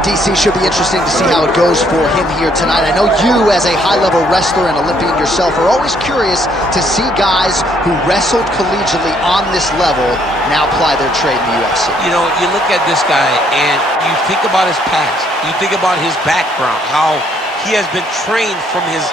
DC, should be interesting to see how it goes for him here tonight. I know you, as a high-level wrestler and Olympian yourself, are always curious to see guys who wrestled collegiately on this level now apply their trade in the UFC. You know, you look at this guy and you think about his past. You think about his background, how he has been trained from his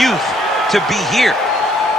youth to be here.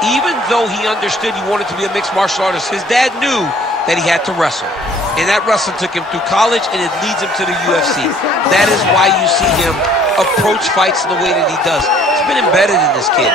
Even though he understood he wanted to be a mixed martial artist, his dad knew that he had to wrestle. And that wrestling took him through college, and it leads him to the UFC. That is why you see him approach fights the way that he does. It's been embedded in this kid.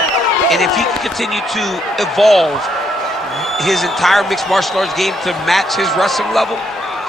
And if he can continue to evolve his entire mixed martial arts game to match his wrestling level,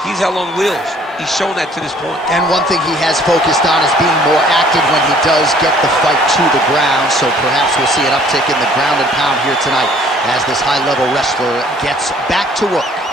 he's hell on wheels. He's shown that to this point. And one thing he has focused on is being more active when he does get the fight to the ground. So perhaps we'll see an uptick in the ground and pound here tonight as this high-level wrestler gets back to work.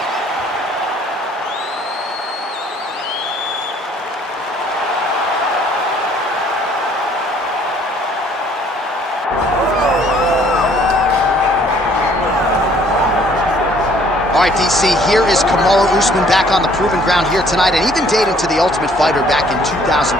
Right, DC, here is Kamaru Usman back on the proven ground here tonight and even dating to the Ultimate Fighter back in 2015.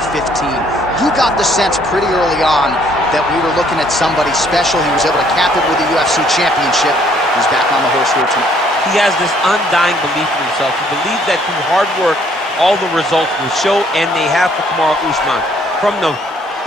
You got the sense pretty early on that we were looking at somebody special. He was able to cap it with the UFC Championship. He's back on the horse here tonight. He has this undying belief in himself. He believes that through hard work, all the results will show, and they have for Kamaru Usman. From the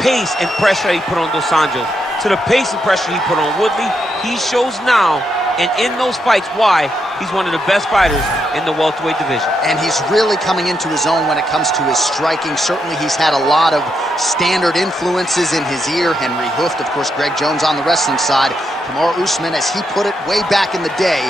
pace and pressure he put on Dos Anjos to the pace and pressure he put on Woodley, he shows now, and in those fights, why He's one of the best fighters in the welterweight division. And he's really coming into his own when it comes to his striking. Certainly he's had a lot of Sanford influences in his ear. Henry Hooft, of course, Greg Jones on the wrestling side. Kamaru Usman, as he put it way back in the day,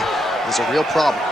is a real problem.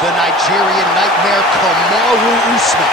The Nigerian nightmare Kamaru Usman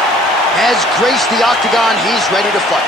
has graced the octagon. He's ready to fight.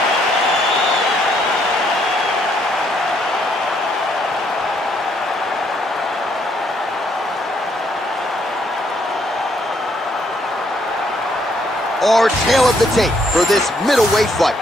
Our tale of the tape for this middleweight fight.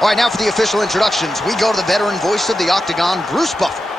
All right, now for the official introductions, we go to the veteran voice of the octagon, Bruce Buffer.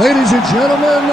Ladies and gentlemen,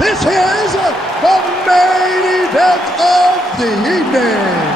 this is the main event of the evening.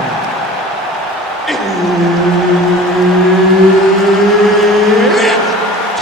It's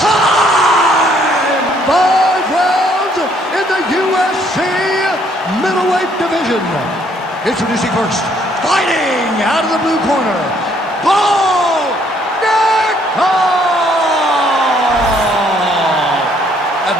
time! Five rounds in the UFC middleweight division. Introducing first, fighting out of the blue corner,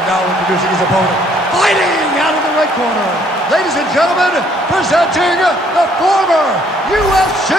now introducing his opponent, fighting out of the red corner. Ladies and gentlemen, presenting the former UFC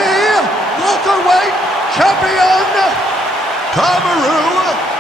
welterweight champion, Kamaru,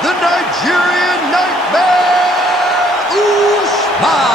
the Nigerian Nightmare Usman.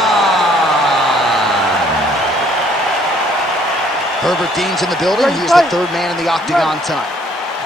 Herbert Dean's in the building. He is the third man in the octagon tonight.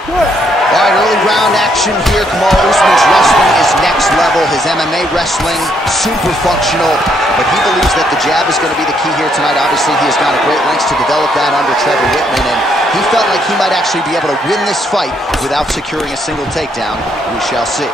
All right, early round action here. Kamaru Usman's wrestling is next level. His MMA wrestling, super functional. But he believes that the jab is going to be the key here tonight. Obviously, he has gone to great lengths to develop that under Trevor Wittman. And he felt like he might actually be able to win this fight without securing a single takedown. We shall see.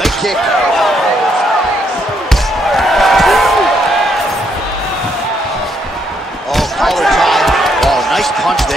Leg kick.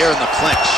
There in the clinch.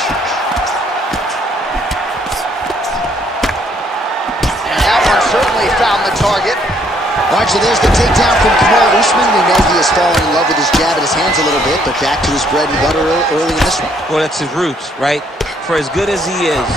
And that one certainly found the target. All right, so there's the takedown from Kamaru Usman. We know he has fallen in love with his jab at his hands a little bit, but back to his bread and butter early in this one. Well, that's his roots, right? For as good as he is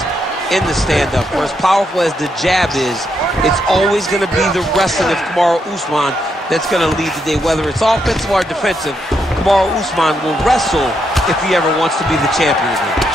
in the stand-up, for as powerful as the jab is, it's always going to be the wrestling of Kamaru Usman that's going to lead the day. Whether it's offensive or defensive, Kamaru Usman will wrestle if he ever wants to be the champion again.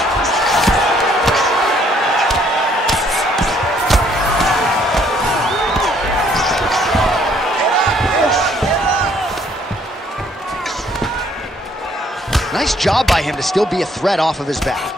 Nice job by him to still be a threat off of his back.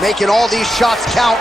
Making all these shots count.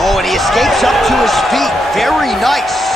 Oh, and he escapes up to his feet. Very nice.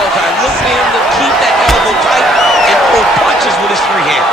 Collar tie. Look for him to keep that elbow tight and pull punches with his free hand.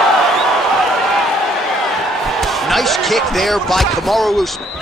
Nice kick there by Kamaru Usman. A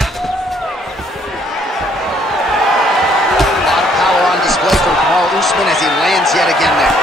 lot of power on display from Kamaru Usman as he lands yet again there.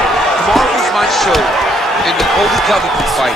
Kamaru Usman showed in the Colby Covington fight,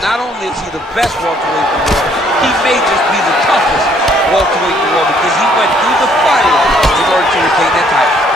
not only is he the best welterweight in the world, he may just be the toughest welterweight in the world because he went through the fire in order to retain that title.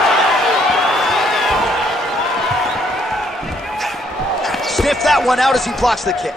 That one out as he blocks the kick.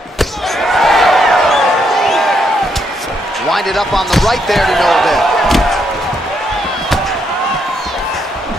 Wind it up on the right there to no avail.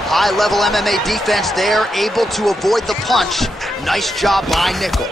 High-level MMA defense there, able to avoid the punch. Nice job by Nickal.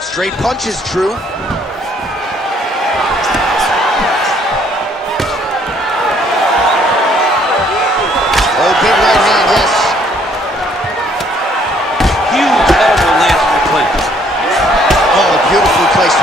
Straight punch is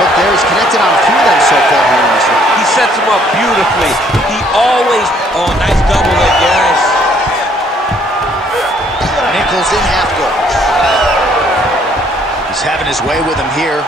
hook there. He's connected on a few of them so far here in this one. He sets him up beautifully. He always, oh, nice double leg, yes. Nickal's in half guard. He's having his way with him here.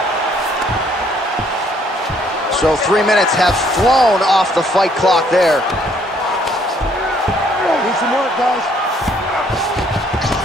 So three minutes have flown off the fight clock there. Need some work, guys.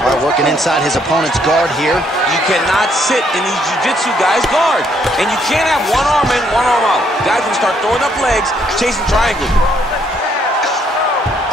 Right, working inside his opponent's guard here. You cannot sit in these jiu-jitsu guys' guard. And you can't have one arm in, one arm out. Guys can start throwing up legs, chasing triangles.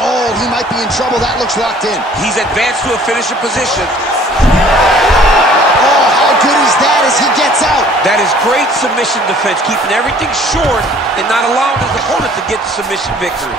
Oh, he might be in trouble. That looks locked in. He's advanced to a finisher position. Oh, how good is that as he gets out? That is great submission defense, keeping everything short and not allowing his opponent to get the submission victory.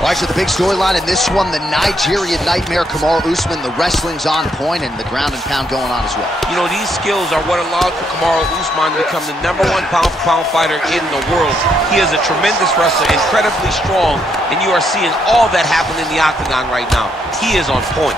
All right, so the big storyline in this one, the Nigerian Nightmare, Kamaru Usman, the wrestling's on point and the ground and pound going on as well. You know, these skills are what allowed for Kamaru Usman to become the number one pound-for-pound -pound fighter in the world. He is a tremendous wrestler, incredibly strong, and you are seeing all that happen in the octagon right now. He is on point.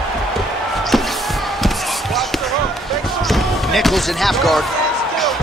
Nickal's in half guard.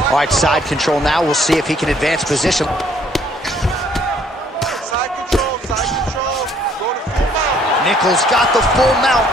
All right, side control now. We'll see if he can advance position. Nickal's got the full mount.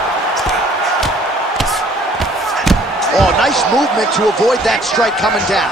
Oh, nice movement to avoid that strike coming down.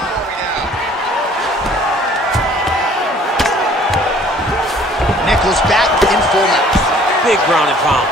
Nickal's back in full mount. Big ground and pound.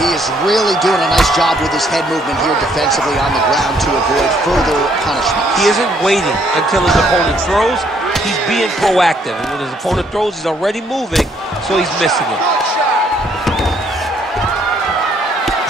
He is really doing a nice job with his head movement here defensively on the ground to avoid further punishment. He isn't waiting until his opponent throws. He's being proactive. And when his opponent throws, he's already moving, so he's missing it.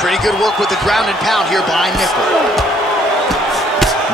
Pretty good work with the ground and pound here by Nickal.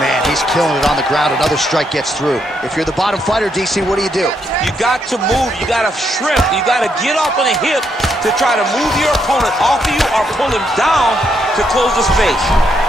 Man, he's killing it on the ground. Another strike gets through. If you're the bottom fighter, DC, what do you do? You got to move. You got to shrimp. You got to get off on a hip to try to move your opponent off of you or pull him down to close the space.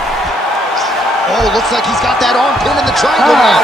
Oh, looks like he's got that arm pin in the triangle oh, now.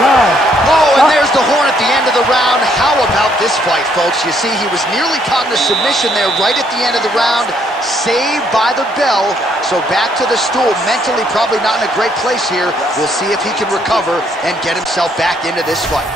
Oh, and oh. there's the horn at the end of the round. How about this fight, folks? You see, he was nearly caught in a submission there right at the end of the round. Saved by the bell. So back to the stool. Mentally probably not in a great place here. We'll see if he can recover and get himself back into this fight.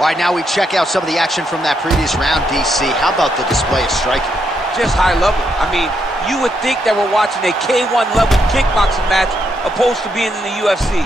All right, now we check out some of the action from that previous round, DC. How about the display of striking? Just high level. I mean, you would think that we're watching a K1 level kickboxing match opposed to being in the UFC.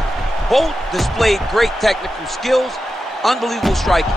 Both displayed great technical skills, unbelievable striking.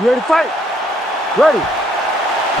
You ready to fight? Ready.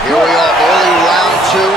Here we are, early round two.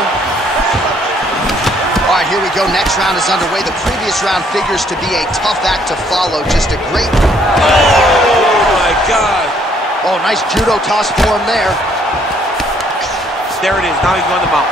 All right, here we go. Next round is underway. The previous round figures to be a tough act to follow. Just a great... Oh, my God. Oh, nice judo toss for him there. There it is. Now he's on the mount.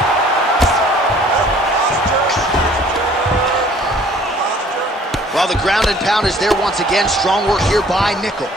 Well, the ground and pound is there once again. Strong work here by Nickal.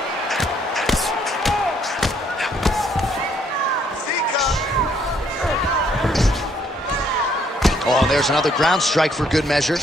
Oh, there's another ground strike for good measure.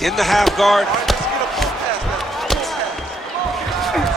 In the half guard.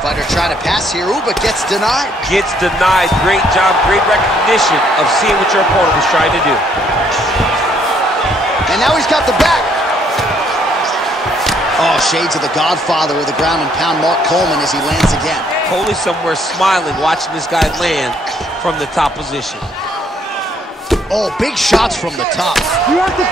Fighter trying to pass here. But gets denied. Gets denied. Great job, great recognition of seeing what your opponent was trying to do. And now he's got the back. Oh, shades of the godfather of the ground and pound, Mark Coleman, as he lands again. Holy somewhere smiling, watching this guy land from the top position. Oh, big shots from the top.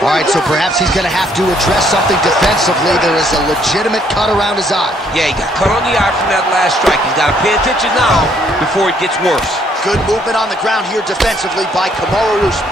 All right, so perhaps he's going to have to address something defensively. There is a legitimate cut around his eye. Yeah, he got cut on the eye from that last strike. He's got to pay attention now before it gets worse. Good movement on the ground here defensively by Kamaru Usman.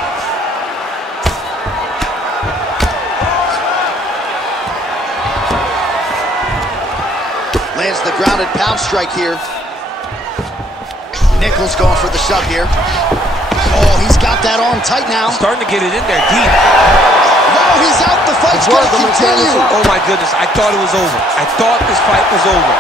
Lands the grounded pound strike here. Nickal's going for the sub here. Oh, he's got that arm tight now. Starting to get it in there deep. No, he's out. The fight's going to continue. Oh, my goodness. I thought it was over. I thought this fight was over.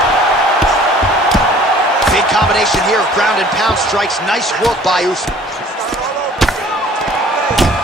Big combination here of ground and pound strikes. Nice work by Usman.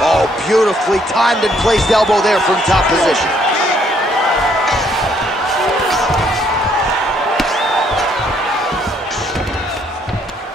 Oh, beautifully timed and placed elbow there from top position.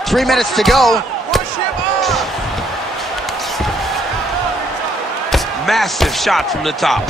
Three minutes to go. Massive shot from the top.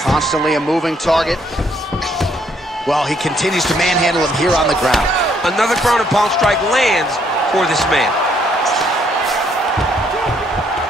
Constantly a moving target. Well, he continues to manhandle him here on the ground. Another ground and pound strike lands for this man.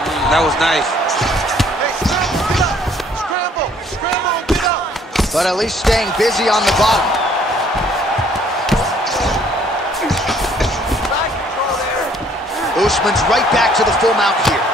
Mm, that was nice. But at least staying busy on the bottom. Usman's right back to the full mount here.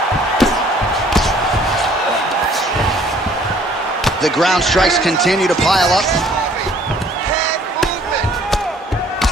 The ground strikes continue to pile up.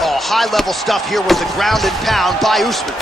Oh, high-level stuff here with the ground and pound by Usman.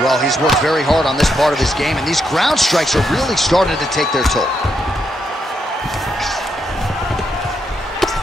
Well, he's worked very hard on this part of his game, and these ground strikes are really starting to take their toll.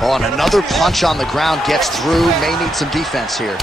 Oh, and another punch on the ground gets through. May need some defense here.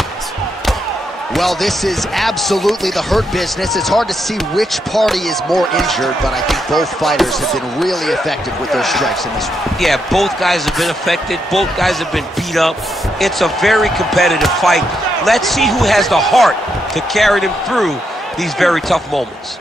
Well, this is absolutely the hurt business. It's hard to see which party is more injured, but I think both fighters have been really effective with their strikes in this one. Yeah, both guys have been affected. Both guys have been beat up. It's a very competitive fight. Let's see who has the heart to carry them through these very tough moments.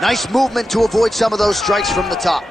Nice movement to avoid some of those strikes from the top.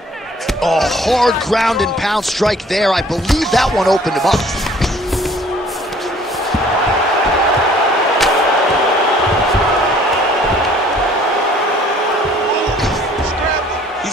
Oh, hard ground and pound strike there. I believe that one opened him up.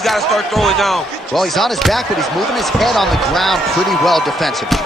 Got to start throwing down. Well, he's on his back, but he's moving his head on the ground pretty well defensively.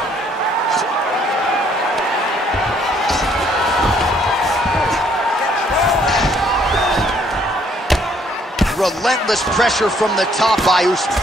Relentless pressure from the top by Usman.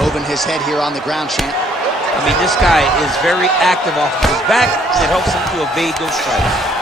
Moving his head here on the ground, Champ. I mean, this guy is very active off of his back. It helps him to evade those strikes.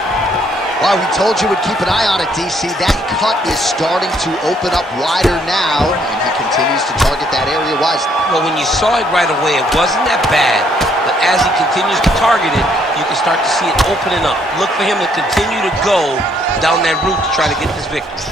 Well, we told you we'd keep an eye on it, DC. That cut is starting to open up wider now, and he continues to target that area wisely. Well, when you saw it right away, it wasn't that bad. But as he continues to target it, you can start to see it opening up. Look for him to continue to go down that route to try to get this victory.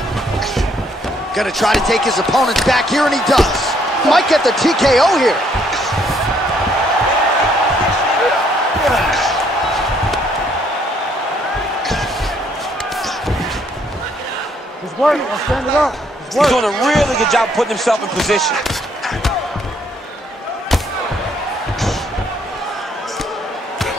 Gonna try to take his opponents back here, and he does. Might get the TKO here. He's working. I'll stand it up. He's, He's doing a really good job putting himself in position.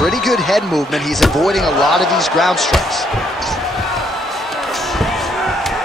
Pretty good head movement. He's avoiding a lot of these ground strikes.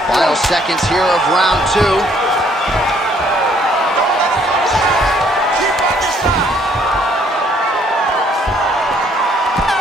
Final seconds here of round two.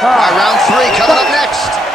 All right, round three coming up next.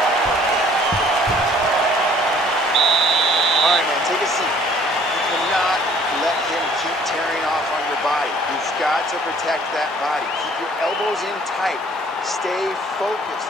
goes in tight. Stay focused.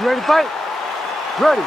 You ready to fight? Ready.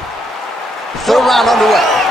Third round underway.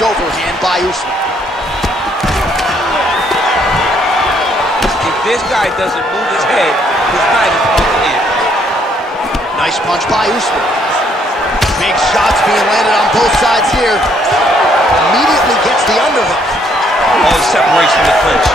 And overhand by Usman. If this guy doesn't move his head, his night is to end. Nice punch by Usman. Big shots being landed on both sides here. Immediately gets the underhook. Oh, he separates from the clinch.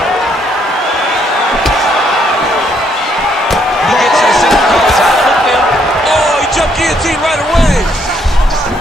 He gets to the single comes out. Look at. Oh, he jumped guillotine right away.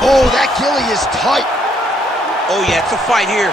Oh, that gilly is tight. Oh, yeah, it's a fight here.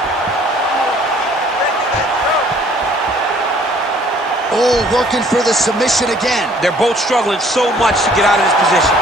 Oh, working for the submission again. They're both struggling so much to get out of this position.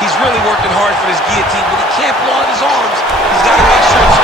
He's really working hard for this guillotine, but he can't blow out his arms. He's got to make sure it's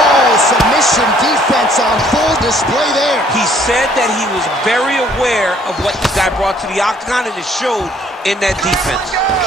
Oh, submission defense on full display there. He said that he was very aware of what this guy brought to the octagon, and it showed in that defense.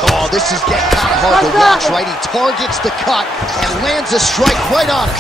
Oh, this is getting kind of hard to watch, right? He targets the cut and lands a strike right on it.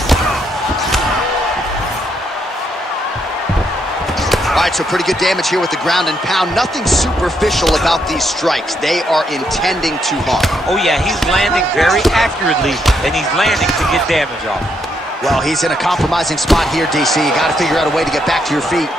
All right, so pretty good damage here with the ground and pound. Nothing superficial about these strikes. They are intending to harm. Oh, yeah, he's landing very accurately, and he's landing to get damage off. Well, he's in a compromising spot here, DC. You got to figure out a way to get back to your feet.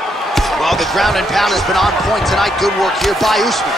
Well, the ground and pound has been on point tonight. Good work here by Usman.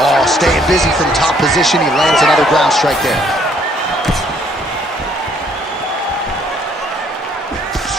Oh, staying busy from top position. He lands another ground strike there.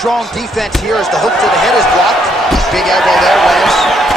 Strong defense here as the hook to the head is blocked. Big elbow there lands.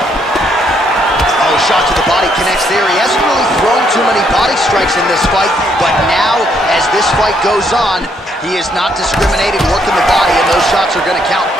Shot to the body connects there. He hasn't really thrown too many body strikes in this fight, but now, as this fight goes on, he is not discriminating, working the body, and those shots are going to count.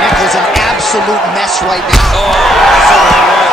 Nick is an absolute mess right now. Oh, that's a long run.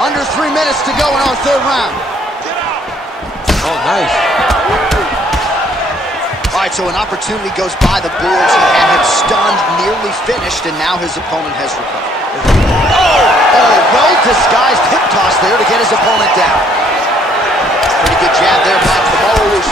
Under three minutes to go in our third round. Oh, nice. All right, so an opportunity goes by the boards. He had him stunned, nearly finished, and now his opponent has recovered. Oh, oh well-disguised hip toss there to get his opponent down. Pretty good jab there by Kamaru.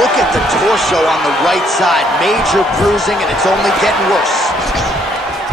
Look at the torso on the right side. Major bruising, and it's only getting worse.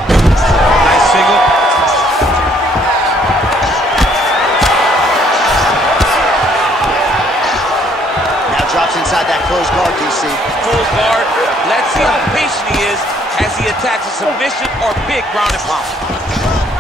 Nice single. Inside that closed guard, DC. Full guard. Let's see how patient he is as he attacks a submission or big ground and pound.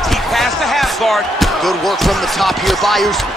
He passed the half guard. Good work from the top here by Usman.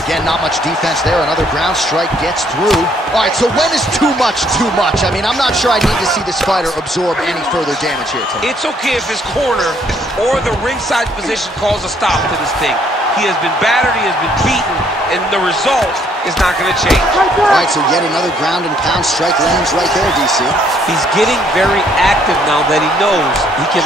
Again, not much defense there. Another ground strike gets through. All right, so when is too much too much? I mean, I'm not sure I need to see this fighter absorb any further damage here tonight. It's okay if his corner or the ringside physician calls a stop to this thing. He has been battered, he has been beaten, and the result is not going to change. All right, so yet another ground and pound strike lands right there, DC. He's getting very active now that he knows he can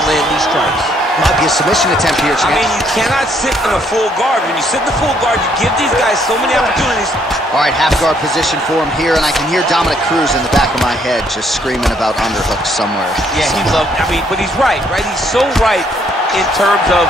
land these strikes. Might be a submission attempt here, I champ. mean, you cannot sit in a full guard. When you sit in the full guard, you give these guys so many opportunities. All right, half guard position for him here, and I can hear Dominick Cruz in the back of my head just screaming about underhooks somewhere. Yeah, he loved. I mean, but he's right, right? He's so right in terms of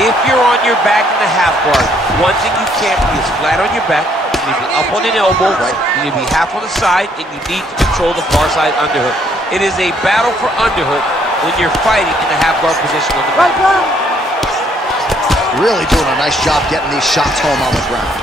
if you're on your back in the half guard, one thing you can't be is flat on your back. You need to be up on an elbow. Right. You need to be half on the side, and you need to control the far side underhook. It is a battle for underhook when you're fighting in the half guard position on the back. Really doing a nice job getting these shots home on the ground.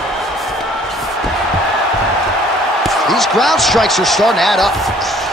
These ground strikes are starting to add up.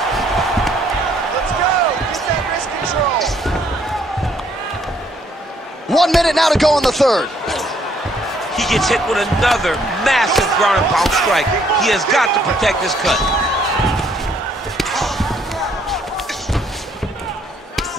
One minute now to go in the third. He gets hit with another massive ground and pound strike. He has got to protect his cut.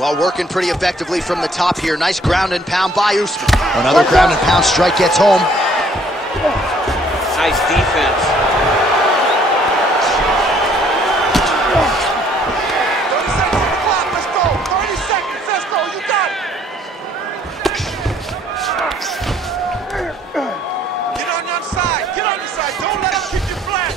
While working pretty effectively from the top here. Nice ground and pound by Usman. Another ground and pound strike gets home. Nice defense.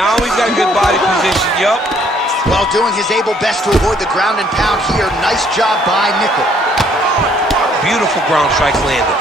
Now he's got good body position. Yup. While doing his able best to avoid the ground and pound here, nice job by Nickal. Beautiful ground strikes landed.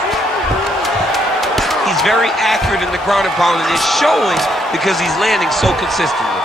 He's very accurate in the ground and pound, and it's showing because he's landing so consistently.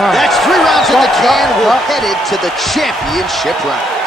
That's three rounds in the can. We're headed to the championship round.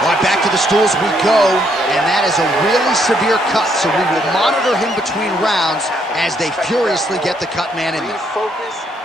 All right, back to the stools we go, and that is a really severe cut, so we will monitor him between rounds as they furiously get the cut man in.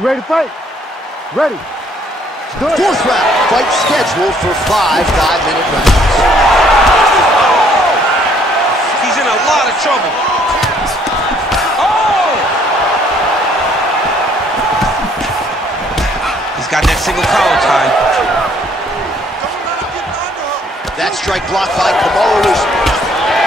You ready to fight? Ready. Good. Fourth round, fight scheduled for five five-minute rounds. He's in a lot of trouble. Oh! He's got that single collar tie. That strike blocked by Kamaru Usman.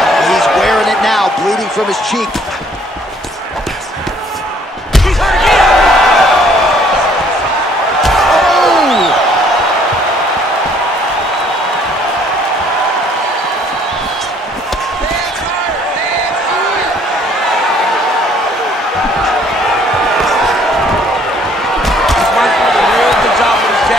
Oh, he's wearing it now, bleeding from his cheek.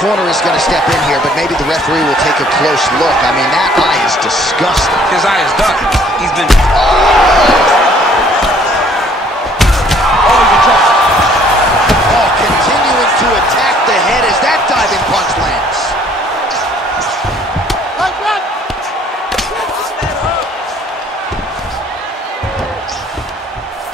Corner is going to step in here, but maybe the referee will take a close look. I mean, that eye is disgusting. His eye is done. He's been. Oh, he's in trouble. Oh, continuing to attack the head as that diving punch lands.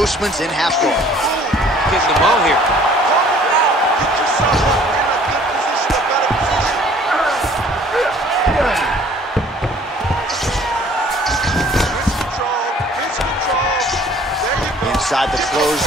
Usman's in half guard.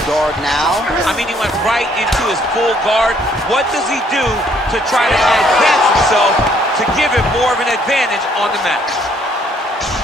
Guard now. I mean, he went right into his full guard. What does he do to try to advance himself to give him more of an advantage on the mat?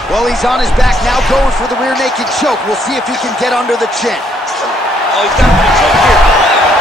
Well, he's on his back now going for the rear naked choke. We'll see if he can get under the chin. Oh, he's got him the choke here.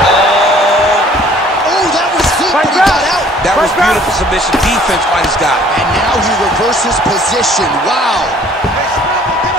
Oh, Oh, that was deep, but he got out. that was beautiful submission defense by this guy. And now he reverses position. Wow.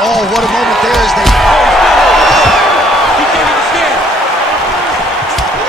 Oh, what a moment there is. they... He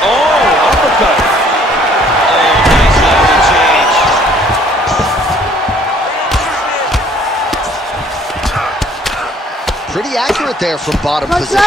Oh, uppercut. Oh, nice level change. Pretty accurate there from bottom Right position.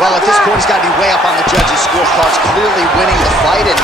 Well, at this point, he's got to be way up on the judges' scorecards, clearly winning the fight, and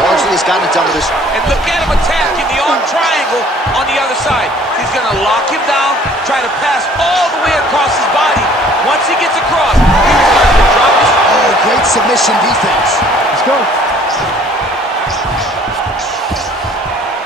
largely has gotten it done with his... And look at him attacking the arm triangle on the other side. He's going to lock him down, try to pass all the way across his body. Once he gets across, he will start to drop his... Oh, great submission defense. Let's go.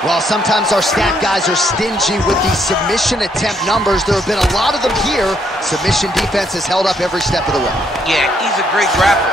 While sometimes our stat guys are stingy with the submission attempt numbers, there have been a lot of them here. Submission defense has held up every step of the way. Yeah, he's a great grappler.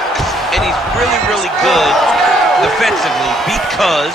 And he's really, really good defensively because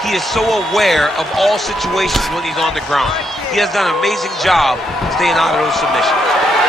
he is so aware of all situations when he's on the ground. He has done an amazing job staying out of those submissions.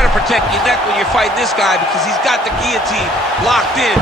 Better protect your neck when you're fighting this guy because he's got the guillotine locked in.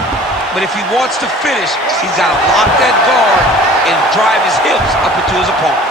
But if he wants to finish, he's got to lock that guard and drive his hips up into his opponent.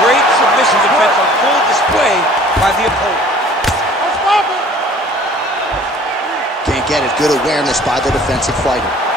Great submission defense on full display by the opponent. Can't get it. Good awareness by the defensive fighter.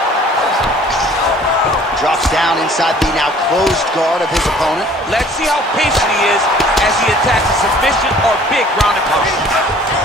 Drops down inside the now closed guard of his opponent. Let's see how patient he is as he attacks a submission or big ground and pound.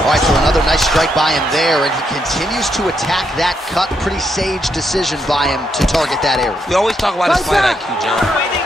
All right, so another nice strike by him there, and he continues to attack that cut. Pretty sage decision by him to target that area. We always talk about his fight IQ, John.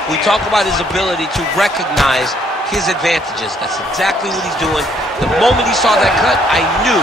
We talk about his ability to recognize his advantages. That's exactly what he's doing. The moment he saw that cut, I knew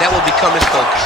that would become his focus.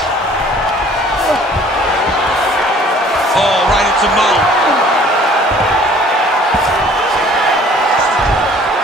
Oh, right into mount.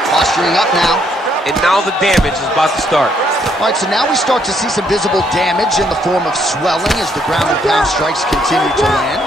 posturing up now. And now the damage is about to start. All right, so now we start to see some visible damage in the form of swelling as the ground and pound strikes continue to land.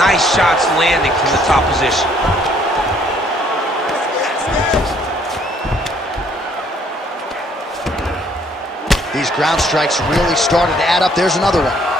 Nice shots landing from the top position. These ground strikes really started to add up. There's another one.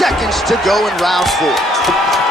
Seconds to go in round four.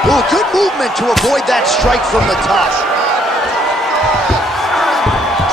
Ooh, good movement to avoid that strike from the top.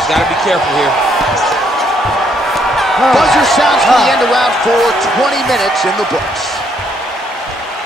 Got to be careful here. Buzzer sounds for the end of round four, 20 minutes in the books.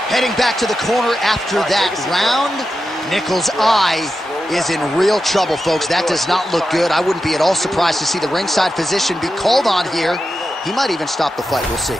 Heading back to the corner after that round, Nickal's eye is in real trouble, folks. That does not look good. I wouldn't be at all surprised to see the ringside physician be called on here. He might even stop the fight. We'll see.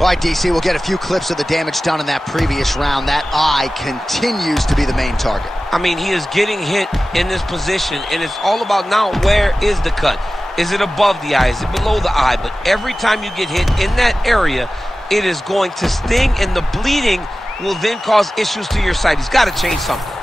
All right, DC, we'll get a few clips of the damage done in that previous round. That eye continues to be the main target. I mean, he is getting hit in this position, and it's all about now where is the cut? Is it above the eye? Is it below the eye? But every time you get hit in that area, it is going to sting, and the bleeding will then cause issues to your sight. He's got to change something.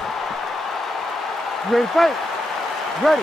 You ready to fight? Ready.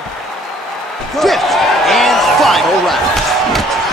Fifth and final round.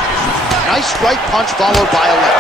Nice right punch followed by a left.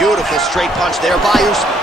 Beautiful straight punch there by Usman.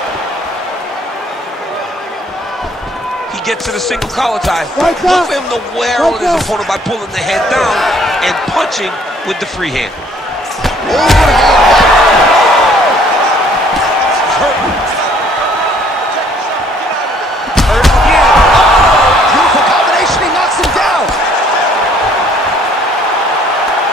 He gets to the single collar tie. Right Look for him to wear Right on his down. opponent by pulling the head down and punching with the free hand. Overhand Hurt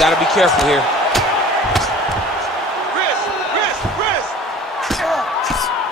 Got to be careful here.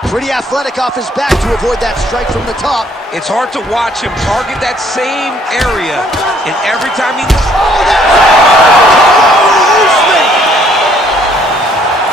Pretty athletic off his back to avoid that strike from the top. It's hard to watch him target that same area, and every time he...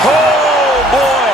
Oh, boy! Oh,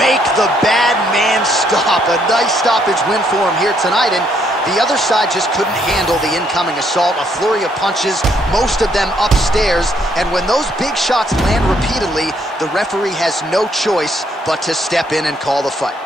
Make the bad man stop. A nice stoppage win for him here tonight. And the other side just couldn't handle the incoming assault. A flurry of punches, most of them upstairs. And when those big shots land repeatedly, the referee has no choice but to step in and call the fight.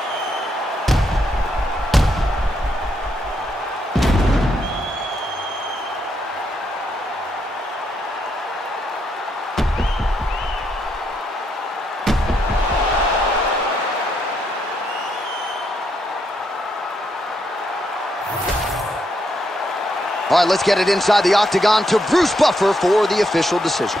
Let's get it inside the octagon to Bruce Buffer for the official decision.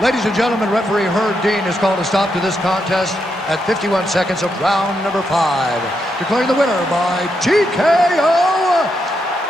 Ladies and gentlemen, referee Herb Dean has called a stop to this contest at 51 seconds of round number five. Declaring the winner by TKO,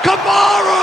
Kamaru,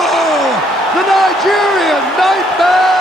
the Nigerian Nightmare,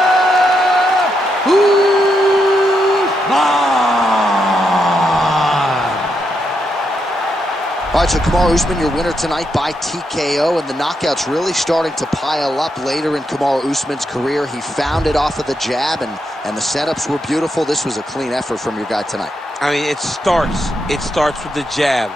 All right, so Kamaru Usman, your winner tonight by TKO, and the knockouts really starting to pile up later in Kamaru Usman's career. He found it off of the jab, and, and the setups were beautiful. This was a clean effort from your guy tonight. I mean, it starts. It starts with the jab.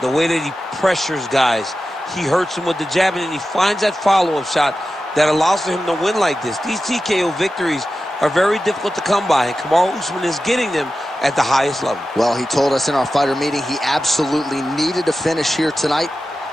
The way that he pressures guys. He hurts him with the jab, and he finds that follow-up shot that allows him to win like this. These TKO victories are very difficult to come by, and Kamaru Usman is getting them at the highest level. Well, he told us in our fighter meeting he absolutely needed to finish here tonight.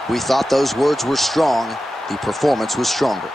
We thought those words were strong. The performance was stronger.